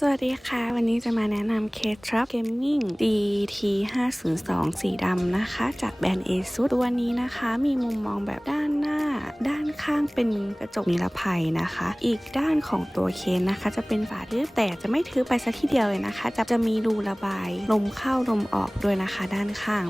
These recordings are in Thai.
สวัสดีค่ะ วันนี้จะมาแนะนำเคสทรัพเกมมิ่ง DT 5 0 2สีดำนะคะ จากแบรนด์ ASUS ตัวนี้นะคะ มีมุมมองแบบด้านหน้า ด้านข้างเป็นกระจกนิรภัยนะคะ อีกด้านของตัวเคสนะคะ จะเป็นฝาทึบแต่จะไม่ทึบไปซะทีเดียวเลยนะคะ จะจะมีรูระบายลมเข้าลมออกด้วยนะคะ ด้านข้าง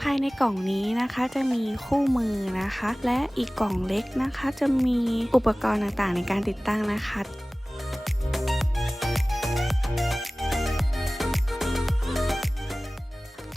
ภายในกล่องนี้นะคะจะมีคู่มือนะคะ และอีกกล่องเล็กนะคะ จะมีอุปกรณ์ต่างๆ ในการติดตั้งนะคะ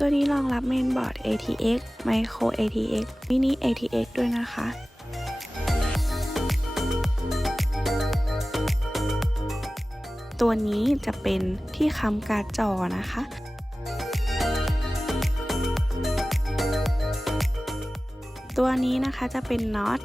ตัวนี้รองรับเมนบอร์ด ATX Micro ATX Mini ATX ด้วยนะคะตัวนี้จะเป็นที่ค้ำการ์ดจอนะคะ ตัวนี้นะคะจะเป็นน็อต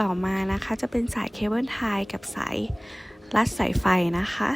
ต่อมานะคะจะเป็นสายเคเบิลไทยกับสายรัดสายไฟนะคะ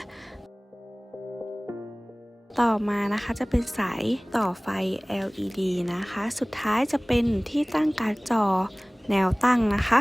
ต่อมานะคะจะเป็นสายต่อไฟ LED นะคะ สุดท้ายจะเป็นที่ตั้งการจอแนวตั้งนะคะ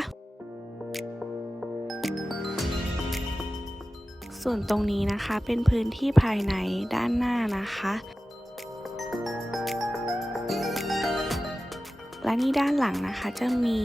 ส่วนตรงนี้นะคะเป็นพื้นที่ภายในด้านหน้านะคะและนี่ด้านหลังนะคะจะมี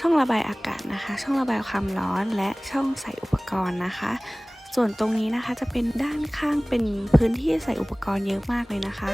ช่องระบายอากาศนะคะ ช่องระบายความร้อนและช่องใส่อุปกรณ์นะคะ ส่วนตรงนี้นะคะจะเป็นด้านข้างเป็นพื้นที่ใส่อุปกรณ์เยอะมากเลยนะคะ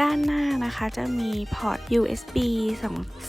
ด้านหน้านะคะจะมีพอร์ต USB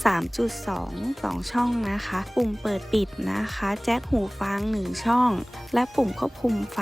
3.2 2 ช่องนะคะ ปุ่มเปิดปิดนะคะ แจ็คหูฟัง 1 ช่อง และปุ่มควบคุมไฟ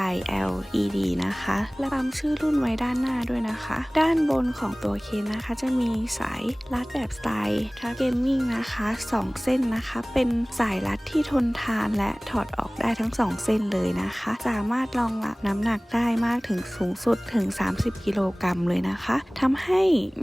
LED นะคะ และปั๊มชื่อรุ่นไว้ด้านหน้าด้วยนะคะ ด้านบนของตัวเคสนะคะ จะมีสายรัดแบบสไตล์ทัเกมมิ่งนะคะ 2 เส้นนะคะ เป็นสายรัดที่ทนทานและถอดออกได้ทั้ง 2 เส้นเลยนะคะ สามารถรองรับน้ำหนักได้มากถึงสูงสุดถึง 30 กิโลกรัมเลยนะคะทำให้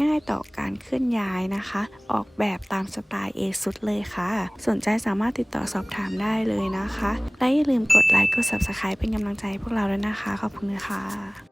ง่ายต่อการเคลื่อนย้ายนะคะ ออกแบบตามสไตล์เอสุดเลยค่ะ สนใจสามารถติดต่อสอบถามได้เลยนะคะ และอย่าลืมกดไลค์กด Subscribe เป็นกำลังใจให้พวกเราด้วยนะคะ ขอบคุณค่ะ